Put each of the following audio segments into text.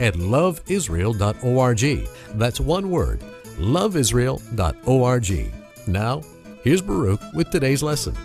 at loveisrael.org. That's one word, loveisrael.org. Now, here's Baruch with today's lesson.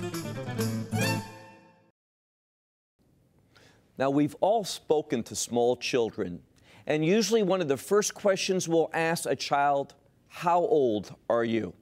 Now, we've all spoken to small children, and usually one of the first questions we'll ask a child, How old are you?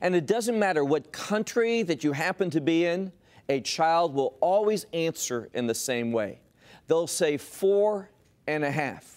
And it doesn't matter what country that you happen to be in, a child will always answer in the same way. They'll say four and a half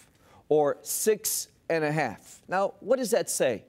or six and a half. Now, what does that say?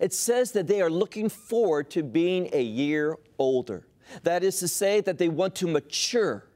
It says that they are looking forward to being a year older. That is to say, that they want to mature.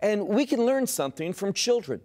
And we can learn something from children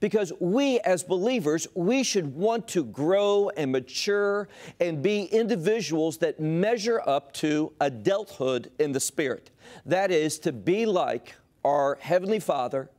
because we as believers we should want to grow and mature and be individuals that measure up to adulthood in the spirit that is to be like our heavenly father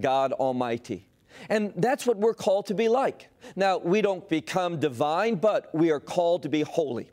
god almighty and that's what we're called to be like now we don't become divine but we are called to be holy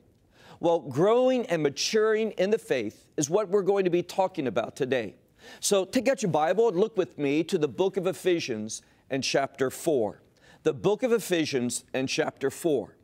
well growing and maturing in the faith is what we're going to be talking about today so take out your bible and look with me to the book of ephesians and chapter 4. The book of Ephesians and chapter 4.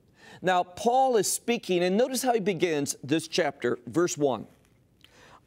Now, Paul is speaking, and notice how he begins this chapter, verse 1.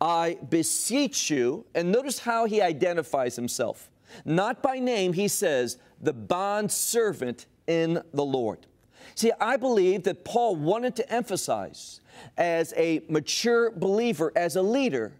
I beseech you, and notice how he identifies himself. Not by name, he says, the bond servant in the Lord. See, I believe that Paul wanted to emphasize as a mature believer, as a leader,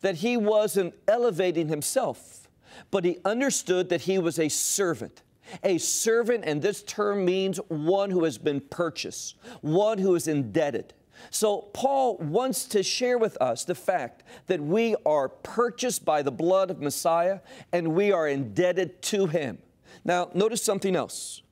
that he wasn't elevating himself but he understood that he was a servant. A servant, and this term means one who has been purchased, one who is indebted. So, Paul wants to share with us the fact that we are purchased by the blood of Messiah and we are indebted to him. Now, notice something else.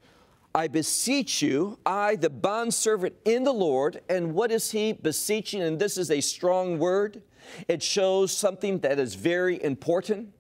I beseech you, I, the bondservant in the Lord, and what is he beseeching? And this is a strong word. It shows something that is very important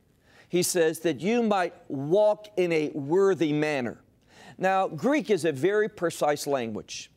he says that you might walk in a worthy manner. Now, Greek is a very precise language.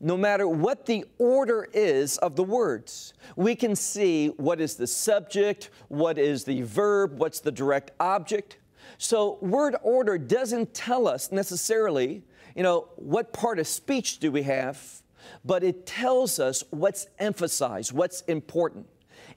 No matter what the order is of the words, we can see what is the subject, what is the verb, what's the direct object. So, word order doesn't tell us necessarily, you know, what part of speech do we have, but it tells us what's emphasized, what's important.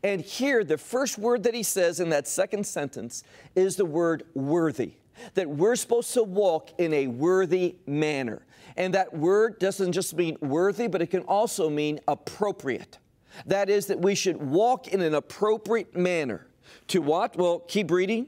And here, the first word that he says in that second sentence is the word worthy. That we're supposed to walk in a worthy manner. And that word doesn't just mean worthy, but it can also mean appropriate. That is, that we should walk in an appropriate manner. To what? Well, keep reading.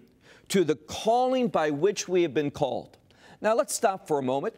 To the calling by which we have been called. Now, let's stop for a moment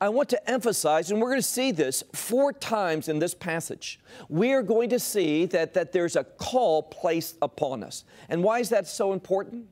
I want to emphasize, and we're going to see this four times in this passage. We are going to see that, that there's a call placed upon us. And why is that so important?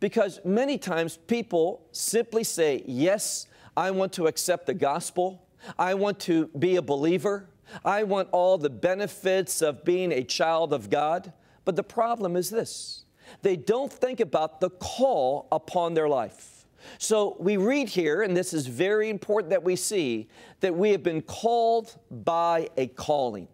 Because many times people simply say, Yes, I want to accept the gospel, I want to be a believer, I want all the benefits of being a child of God. But the problem is this they don't think about the call upon their life. So we read here, and this is very important that we see, that we have been called by a calling.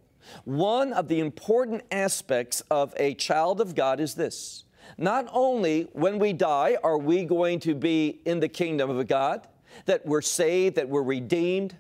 One of the important aspects of a child of God is this. Not only when we die are we going to be in the kingdom of God, that we're saved, that we're redeemed,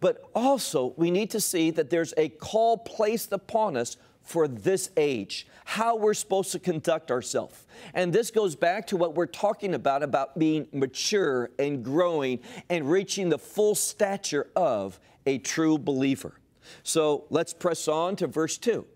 but also we need to see that there's a call placed upon us for this age, how we're supposed to conduct ourselves. And this goes back to what we're talking about about being mature and growing and reaching the full stature of a true believer. So let's press on to verse 2.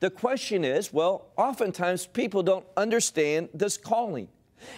The question is well, oftentimes people don't understand this calling.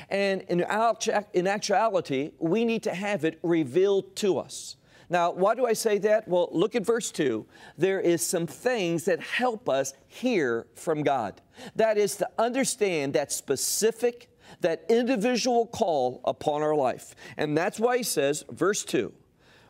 And in actuality, we need to have it revealed to us. Now, why do I say that? Well, look at verse 2. There is some things that help us hear from God. That is to understand that specific, that individual call upon our life. And that's why he says, verse 2,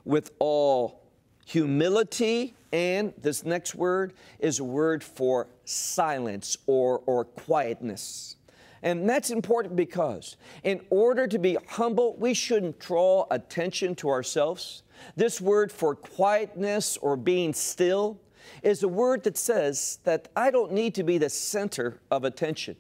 with all humility, and this next word is a word for silence or, or quietness. And that's important because in order to be humble, we shouldn't draw attention to ourselves. This word for quietness or being still is a word that says that I don't need to be the center of attention.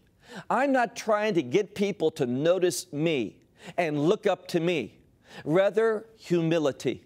I'm not trying to get people to notice me and look up to me, rather, humility.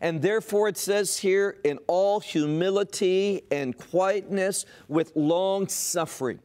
And therefore, it says here, in all humility and quietness with long suffering.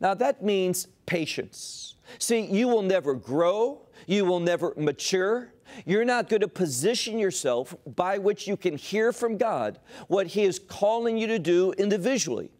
Now, that means patience. See, you will never grow, you will never mature. You're not going to position yourself by which you can hear from God what He is calling you to do individually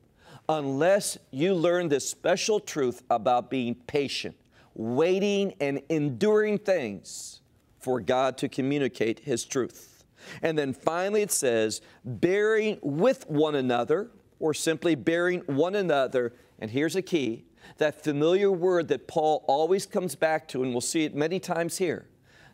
unless you learn this special truth about being patient, waiting, and enduring things for God to communicate His truth. And then finally it says, bearing with one another, or simply bearing one another. And here's a key that familiar word that Paul always comes back to, and we'll see it many times here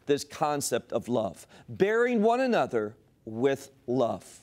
this concept of love, bearing one another with love.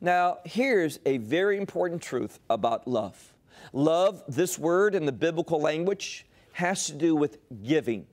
Now, here's a very important truth about love. Love, this word in the biblical language, has to do with giving.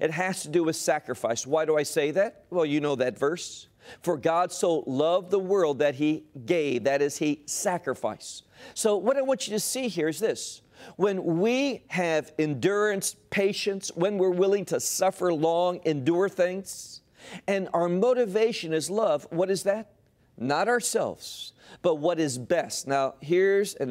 It has to do with sacrifice. Why do I say that? Well, you know that verse. For God so loved the world that He gave, that is, He sacrificed. So, what I want you to see here is this when we have endurance, patience, when we're willing to suffer long, endure things, and our motivation is love, what is that? Not ourselves, but what is best. Now, here's an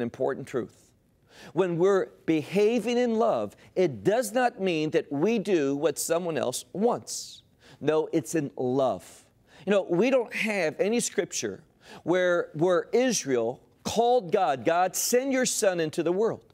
important truth. When we're behaving in love, it does not mean that we do what someone else wants. No, it's in love. You know, we don't have any scripture where, where Israel called God, God, send your son into the world.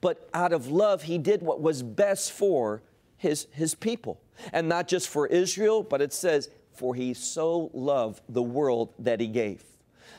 But out of love, he did what was best for his, his people. And not just for Israel, but it says, for he so loved the world that he gave.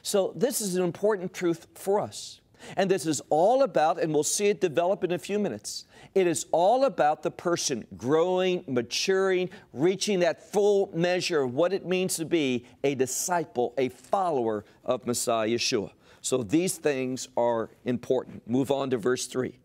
So this is an important truth for us. And this is all about, and we'll see it develop in a few minutes. It is all about the person growing, maturing, reaching that full measure of what it means to be a disciple, a follower of Messiah Yeshua. So these things are important. Move on to verse 3.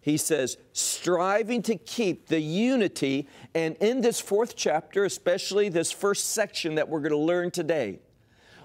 He says, striving to keep the unity, and in this fourth chapter, especially this first section that we're going to learn today,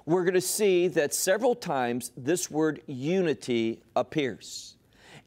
we're going to see that several times this word unity appears.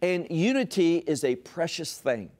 And unity is a precious thing.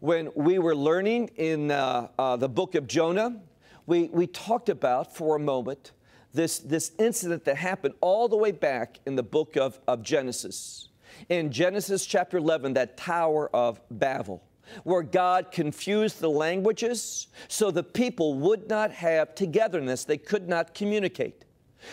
When we were learning in uh, uh, the book of Jonah, we, we talked about for a moment this, this incident that happened all the way back in the book of, of Genesis. In Genesis chapter 11, that Tower of Babel, where God confused the languages so the people would not have togetherness, they could not communicate.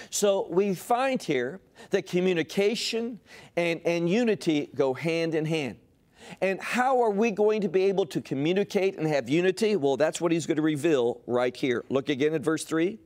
So we find here that communication and, and unity go hand in hand. And how are we going to be able to communicate and have unity? Well, that's what he's going to reveal right here. Look again at verse 3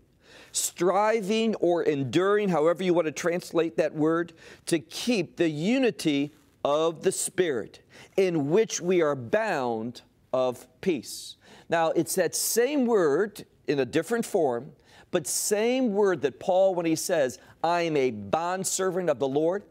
striving or enduring, however you want to translate that word, to keep the unity of the Spirit in which we are bound of peace. Now, it's that same word in a different form, but same word that Paul, when he says, I am a bondservant of the Lord,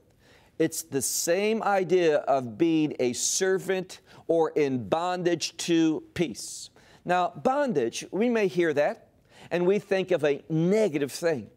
it's the same idea of being a servant or in bondage to peace. Now, bondage, we may hear that and we think of a negative thing.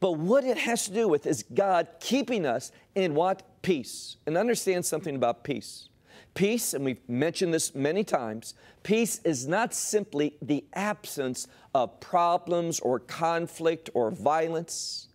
But what it has to do with is God keeping us in what? Peace. And understand something about peace. Peace, and we've mentioned this many times, peace is not simply the absence of problems or conflict or violence,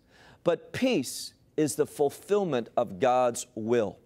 but peace is the fulfillment of God's will.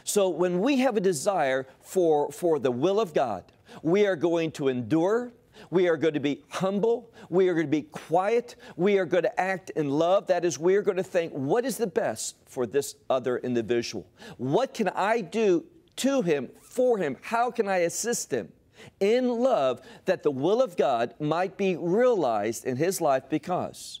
So when we have a desire for, for the will of God, we are going to endure, we are going to be humble. We are going to be quiet. We are going to act in love. That is, we are going to think, what is the best for this other individual? What can I do to him, for him? How can I assist him? In love, that the will of God might be realized in his life because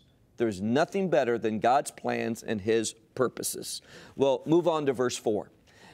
there's nothing better than God's plans and his purposes. Well, move on to verse 4.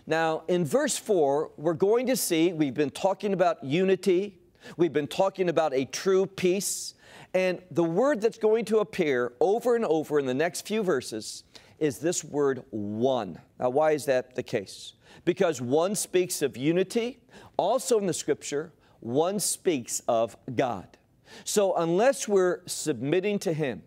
Now, in verse 4, we're going to see, we've been talking about unity, We've been talking about a true peace. And the word that's going to appear over and over in the next few verses is this word one. Now, why is that the case? Because one speaks of unity. Also in the scripture, one speaks of God. So, unless we're submitting to Him,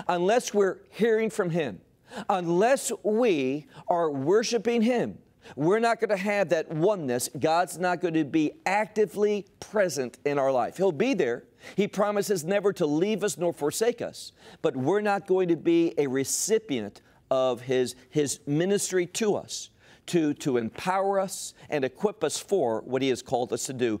unless we're hearing from Him, unless we are worshiping Him, we're not going to have that oneness. God's not going to be actively present in our life. He'll be there. He promises never to leave us nor forsake us, but we're not going to be a recipient of His, his ministry to us, to, to empower us and equip us for what He has called us to do.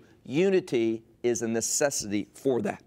Unity is a necessity for that.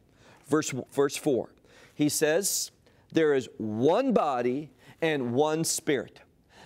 Verse, verse 4, He says, There is one body and one spirit.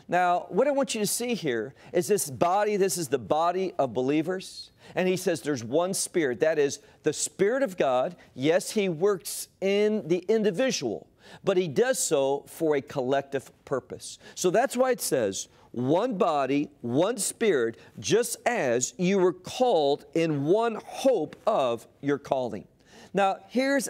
Now, what I want you to see here is this body, this is the body of believers. And he says there's one spirit, that is the Spirit of God. Yes, he works in the individual, but he does so for a collective purpose. So that's why it says, one body, one spirit, just as you were called in one hope of your calling. Now, here's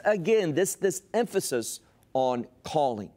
again this, this emphasis on calling.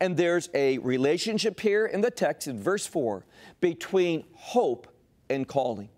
And there's a relationship here in the text in verse 4 between hope and calling.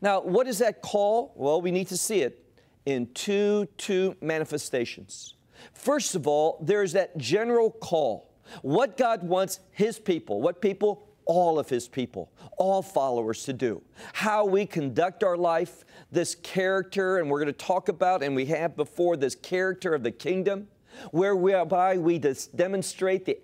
Now, what is that call? Well, we need to see it in two, two manifestations. First of all, there's that general call. What God wants His people, what people, all of His people, all followers to do. How we conduct our life, this character, and we're going to talk about, and we have before, this character of the kingdom whereby we demonstrate the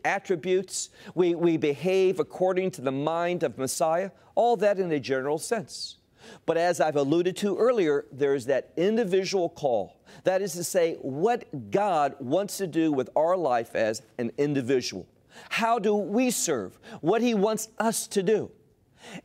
attributes, we, we behave according to the mind of Messiah, all that in a general sense. But as I've alluded to earlier, there's that individual call. That is to say, what God wants to do with our life as an individual. How do we serve? What He wants us to do.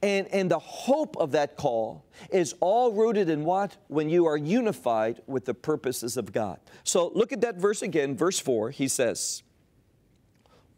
And, and the hope of that call is all rooted in what? When you are unified with the purposes of God. So look at that verse again, verse 4. He says,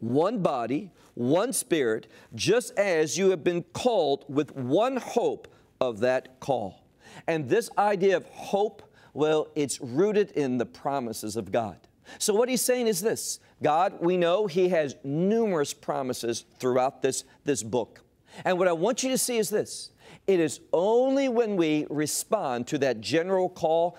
One body, one spirit, just as you have been called with one hope of that call. And this idea of hope, well, it's rooted in the promises of God. So what he's saying is this God, we know He has numerous promises throughout this, this book. And what I want you to see is this it is only when we respond to that general call,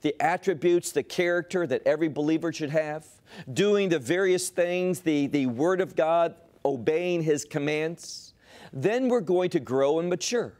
the attributes, the character that every believer should have, doing the various things, the, the Word of God, obeying His commands, then we're going to grow and mature.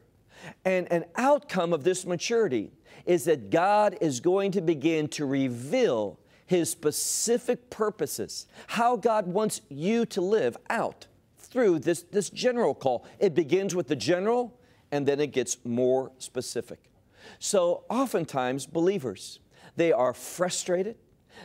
And an outcome of this maturity is that God is going to begin to reveal His specific purposes, how God wants you to live out through this, this general call. It begins with the general and then it gets more specific. So oftentimes, believers, they are frustrated,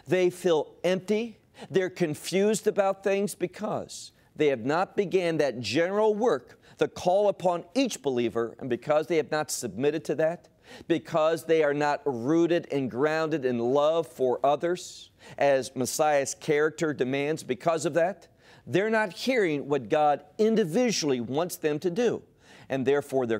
they feel empty, they're confused about things because they have not began that general work, the call upon each believer, and because they have not submitted to that, because they are not rooted and grounded in love for others, as Messiah's character demands, because of that, they're not hearing what God individually wants them to do. And therefore, they're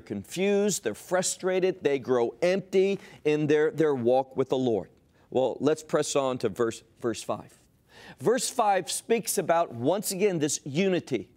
confused, they're frustrated, they grow empty in their, their walk with the Lord. Well, let's press on to verse, verse 5. Verse 5 speaks about, once again, this unity,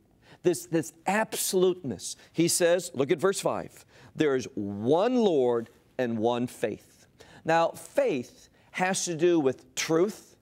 this, this absoluteness. He says, look at verse 5 there is one Lord and one faith. Now, faith has to do with truth.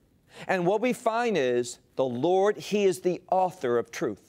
And what we find is the Lord, He is the author of truth.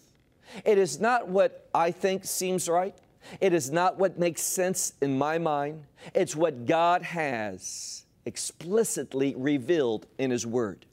It is not what I think seems right. It is not what makes sense in my mind. It's what God has explicitly revealed in His Word.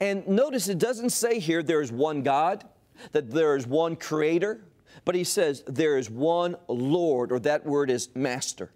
And notice it doesn't say here there is one God, that there is one Creator, but He says there is one Lord, or that word is Master.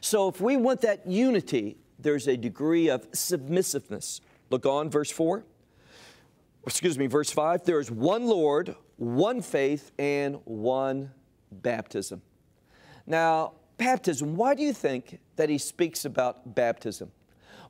So if we want that unity, there's a degree of submissiveness. Look on, verse 4 excuse me, verse 5 there is one Lord, one faith, and one baptism. Now, baptism, why do you think that he speaks about baptism?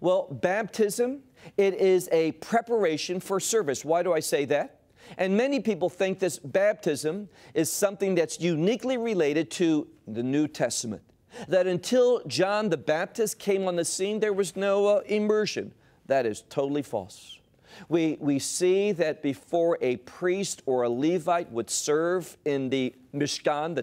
Well, baptism, it is a preparation for service. Why do I say that? And many people think this baptism is something that's uniquely related to the New Testament. that until John the Baptist came on the scene, there was no uh, immersion. That is totally false. We, we see that before a priest or a Levite would serve in the Mishkan, the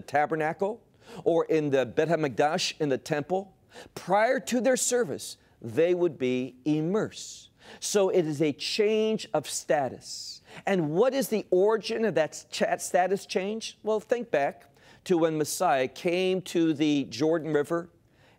tabernacle, or in the Bet HaMikdash, in the temple, prior to their service, they would be immersed. So it is a change of status. And what is the origin of that status change? Well, think back to when Messiah came to the Jordan River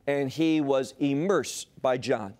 and he was immersed by John.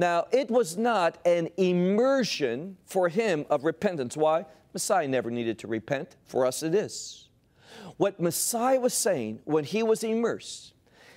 Now, it was not an immersion for him of repentance. Why? Messiah never needed to repent. For us, it is. What Messiah was saying when he was immersed,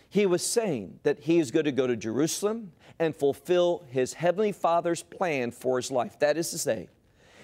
he was saying that he is going to go to Jerusalem and fulfill his heavenly Father's plan for his life. That is to say,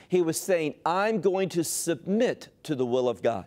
he was saying, I'm going to submit to the will of God.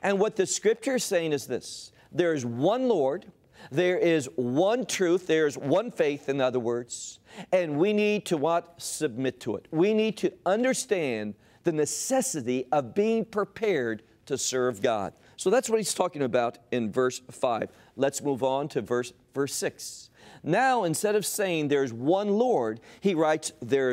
And what the scripture is saying is this there is one Lord, there is one truth, there's one faith, in other words, and we need to what? Submit to it. We need to understand the necessity of being prepared to serve God. So that's what he's talking about in verse 5. Let's move on to verse, verse 6. Now, instead of saying there's one Lord, he writes there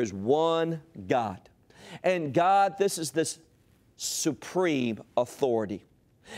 is one God. And God, this is this supreme authority.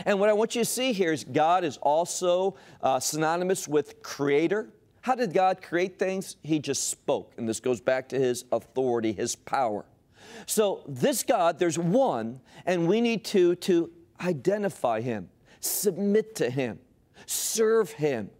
And what I want you to see here is God is also uh, synonymous with creator. How did God create things? He just spoke. And this goes back to His authority, His power. So, this God, there's one, and we need to, to identify Him, submit to Him, serve Him,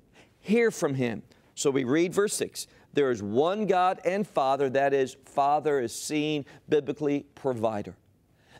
hear from Him. So, we read verse 6 there is one God and Father, that is, Father is seen biblically provider.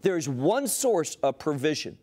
There is one source of provision.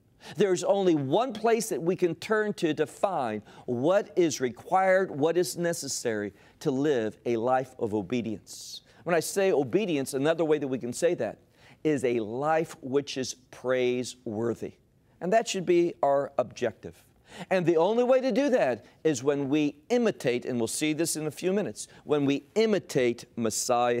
There's only one place that we can turn to find what is required, what is necessary to live a life of obedience. When I say obedience, another way that we can say that is a life which is praiseworthy. And that should be our objective. And the only way to do that is when we imitate, and we'll see this in a few minutes, when we imitate Messiah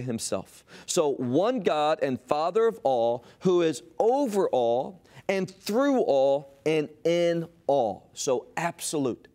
Himself. So, one God and Father of all, who is over all and through all and in all. So absolute.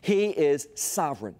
He is sovereign.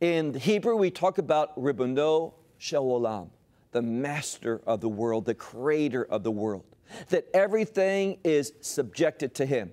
In Hebrew, we talk about Ribono Shel Olam, the master of the world, the creator of the world, that everything is subjected to him.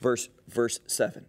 Verse, verse 7.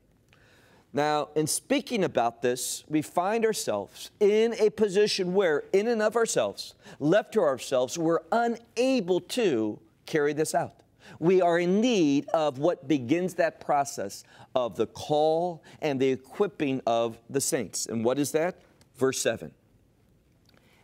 Now, in speaking about this, we find ourselves in a position where, in and of ourselves, left to ourselves, we're unable to carry this out we are in need of what begins that process of the call and the equipping of the saints. And what is that? Verse 7.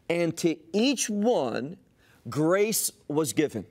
And to each one grace was given.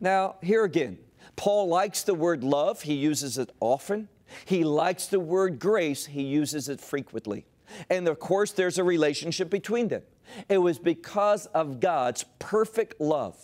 Now, here again, Paul likes the word love, he uses it often. He likes the word grace, he uses it frequently. And of course, there's a relationship between them. It was because of God's perfect love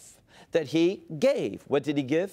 that He gave. What did He give?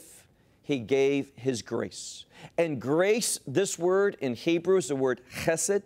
He gave His grace. And grace, this word in Hebrew is the word chesed,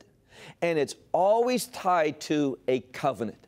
and it's always tied to a covenant.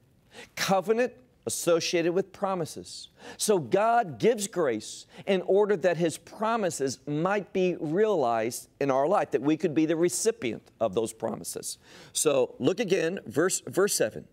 Covenant associated with promises. So God gives grace in order that His promises might be realized in our life, that we could be the recipient of those promises. So look again, verse, verse 7.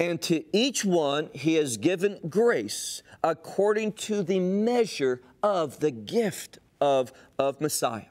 And to each one he has given grace according to the measure of the gift of, of Messiah.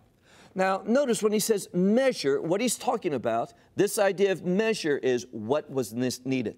Now, notice when he says measure, what he's talking about, this idea of measure is what was needed.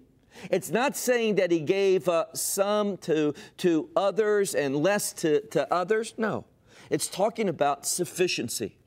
It's not saying that he gave uh, some to, to others and less to, to others. No. It's talking about sufficiency,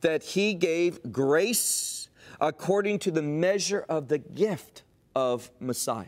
that he gave grace according to the measure of the gift of Messiah.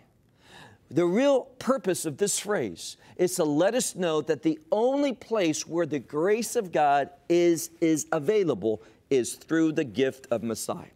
The real purpose of this phrase is to let us know that the only place where the grace of God is, is available is through the gift of Messiah.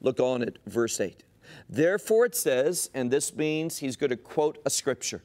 Look on at verse 8. Therefore it says, and this means he's going to quote a scripture.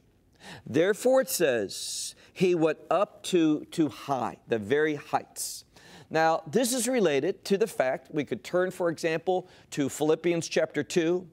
Therefore it says, he went up to, to high, the very heights. Now, this is related to the fact we could turn, for example, to Philippians chapter 2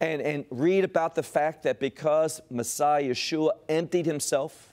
and, and read about the fact that because Messiah Yeshua emptied himself,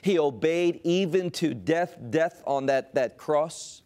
he obeyed even to death, death on that, that cross.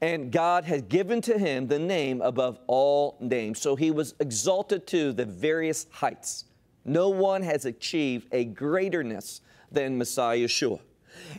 And God had given to him the name above all names. So he was exalted to the various heights. No one has achieved a greaterness than Messiah Yeshua.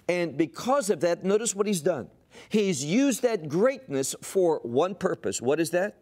And because of that, notice what he's done. He's used that greatness for one purpose. What is that?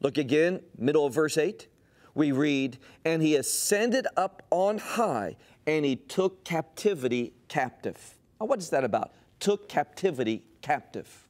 Look again, middle of verse 8. We read, And he ascended up on high, and he took captivity captive. Now, what is that about? Took captivity captive.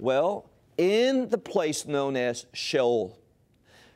Well, in the place known as Sheol.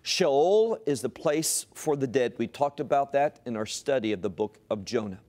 Sheol is the place for the dead. We talked about that in our study of the book of Jonah.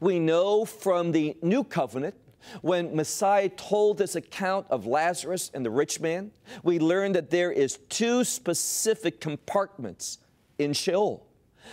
We know from the new covenant when Messiah told this account of Lazarus and the rich man, we learn that there is two specific compartments in Sheol.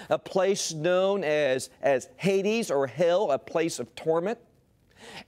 A place known as, as Hades or hell, a place of torment,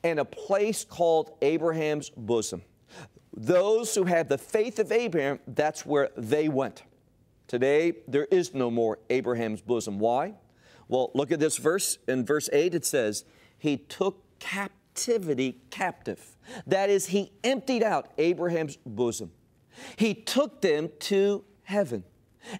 and a place called Abraham's bosom. Those who had the faith of Abraham, that's where they went. Today, there is no more Abraham's bosom. Why? Well, look at this verse. In verse 8, it says, He took captivity captive. That is, He emptied out Abraham's bosom. He took them to heaven.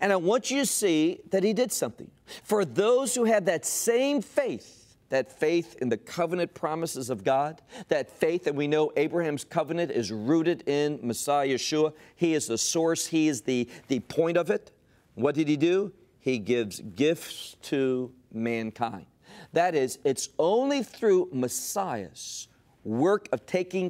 And I want you to see that He did something. For those who have that same faith, that faith in the covenant promises of God, that faith that we know Abraham's covenant is rooted in Messiah Yeshua. He is the source, He is the, the point of it. What did He do? He gives gifts to mankind. That is, it's only through Messiah's work of taking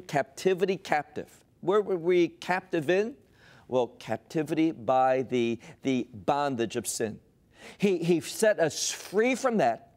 captivity captive. Where were we captive in? Well, captivity by the, the bondage of sin. He, he set us free from that.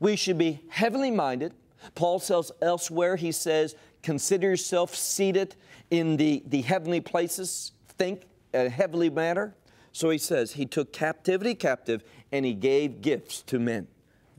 We should be heavenly minded. Paul says elsewhere, he says, consider yourself seated in the, the heavenly places. Think a heavenly manner. So he says, he took captivity captive and he gave gifts to men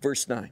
verse 9.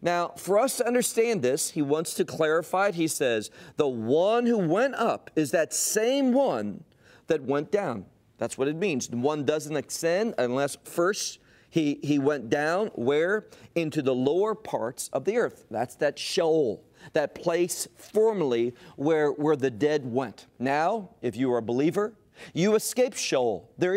Now, for us to understand this, he wants to clarify it. He says, The one who went up is that same one that went down. That's what it means. One doesn't ascend unless first he, he went down where? Into the lower parts of the earth. That's that Sheol, that place formerly where, where the dead went. Now, if you are a believer, you escape Sheol. There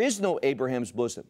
is no Abraham's bosom.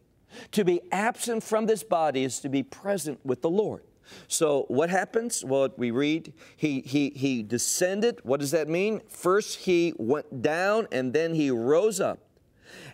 To be absent from this body is to be present with the Lord. So what happens? Well, we read he, he, he descended. What does that mean? First he went down and then he rose up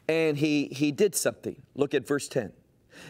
and he, he did something. Look at verse 10.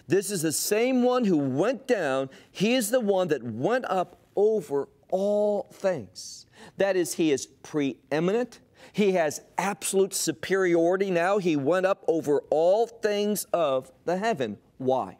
This is the same one who went down. He is the one that went up over all things. That is, he is preeminent. He has absolute superiority now. He went up over all things of the heaven. Why?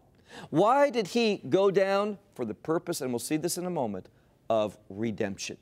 Why did he go down? For the purpose, and we'll see this in a moment, of redemption.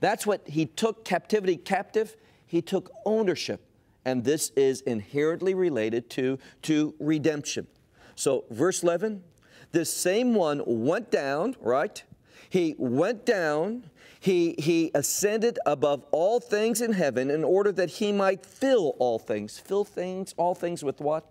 That's what he took captivity captive. He took ownership. And this is inherently related to, to redemption. So, verse 11, this same one went down, right? He went down he, he ascended above all things in heaven in order that he might fill all things. Fill things, all things with what?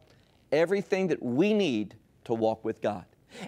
Everything that we need to walk with God.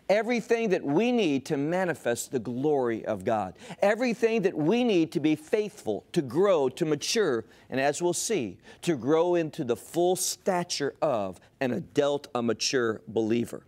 Everything that we need to manifest the glory of God. Everything that we need to be faithful, to grow, to mature, and as we'll see, to grow into the full stature of an adult, a mature believer.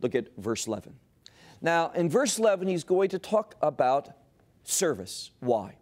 Look at verse 11. Now, in verse 11, he's going to talk about service. Why?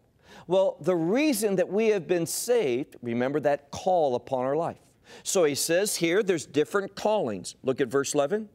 Well, the reason that we have been saved, remember that call upon our life. So he says here there's different callings. Look at verse 11.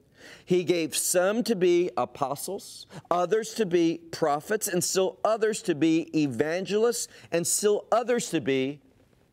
He gave some to be apostles, others to be prophets, and still others to be evangelists, and still others to be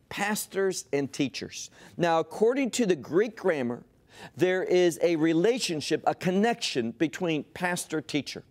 pastors and teachers. Now, according to the Greek grammar, there is a relationship, a connection between pastor teacher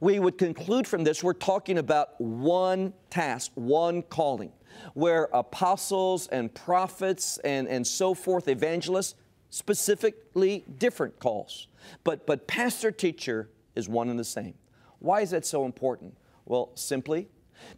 we would conclude from this we're talking about one task, one calling, where apostles and prophets and, and so forth, evangelists, specifically different calls. But, but pastor teacher is one and the same. Why is that so important? Well, simply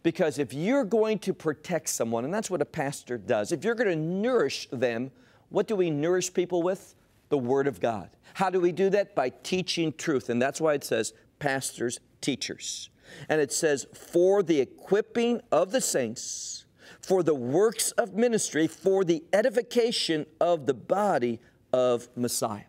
because if you're going to protect someone, and that's what a pastor does, if you're going to nourish them, what do we nourish people with? The Word of God. How do we do that? By teaching truth. And that's why it says, pastors, teachers. And it says, for the equipping of the saints, for the works of ministry, for the edification of the body of Messiah.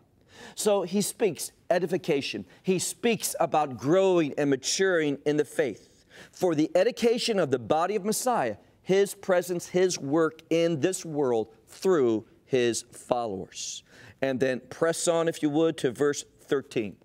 So he speaks edification. He speaks about growing and maturing in the faith. For the edification of the body of Messiah, his presence, his work in this world through his followers. And then press on, if you would, to verse 13.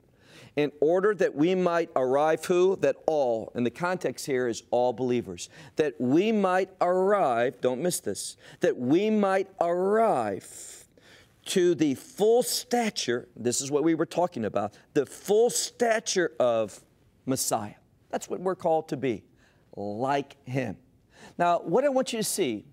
In order that we might arrive, who? That all, and the context here is all believers, that we might arrive, don't miss this, that we might arrive to the full stature, this is what we were talking about, the full stature of Messiah. That's what we're called to be, like Him. Now, what I want you to see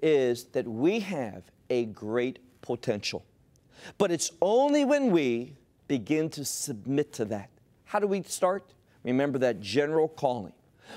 is that we have a great potential. But it's only when we begin to submit to that. How do we start? Remember that general calling.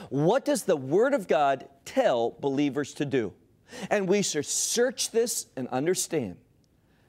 What does the Word of God tell believers to do? And we should search this and understand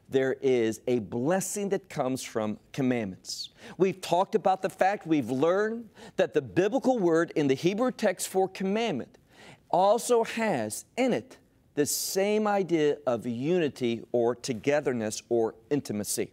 there is a blessing that comes from commandments. We've talked about the fact we've learned that the biblical word in the Hebrew text for commandment also has in it the same idea of unity or togetherness or intimacy.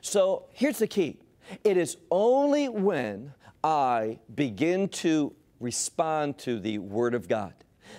So here's the key it is only when I begin to respond to the Word of God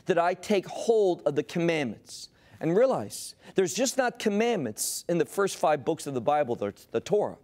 that I take hold of the commandments and realize there's just not commandments in the first five books of the Bible, the, the Torah.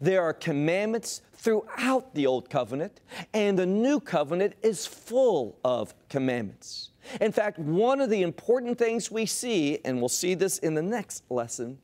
There are commandments throughout the Old Covenant, and the New Covenant is full of commandments. In fact, one of the important things we see, and we'll see this in the next lesson,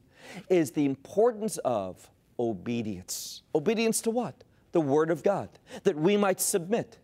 is the importance of obedience. Obedience to what? The Word of God, that we might submit.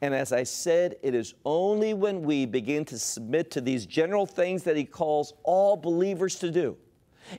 And as I said, it is only when we begin to submit to these general things that He calls all believers to do.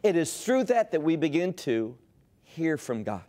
It is through that that we begin to hear from God.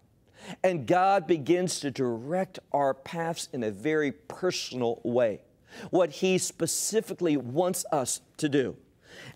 And God begins to direct our paths in a very personal way, what He specifically wants us to do.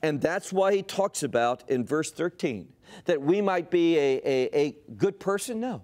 And that's why He talks about in verse 13 that we might be a, a, a good person? No.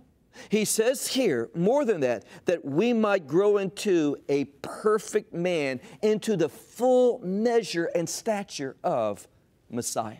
He says here, more than that, that we might grow into a perfect man, into the full measure and stature of Messiah.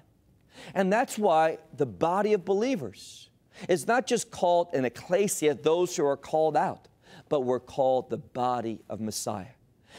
And that's why the body of believers is not just called an ecclesia, those who are called out, but we're called the body of Messiah,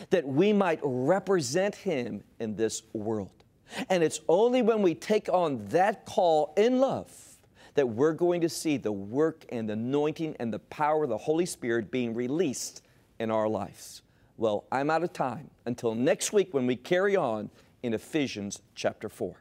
that we might represent him in this world. And it's only when we take on that call in love that we're going to see the work and the anointing and the power of the Holy Spirit being released in our lives. Well, I'm out of time. Until next week when we carry on in Ephesians chapter 4.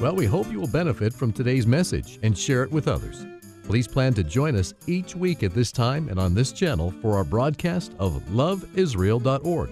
Well, we hope you will benefit from today's message and share it with others. Please plan to join us each week at this time and on this channel for our broadcast of loveisrael.org.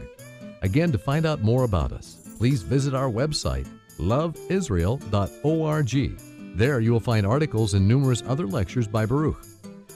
Again, to find out more about us, please visit our website, loveisrael.org. There you will find articles and numerous other lectures by Baruch.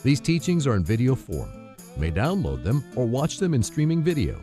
These teachings are in video form. You may download them or watch them in streaming video.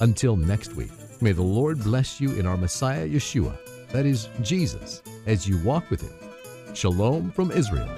Until next week, may the Lord bless you in our Messiah Yeshua, that is, Jesus, as you walk with Him. Shalom from Israel.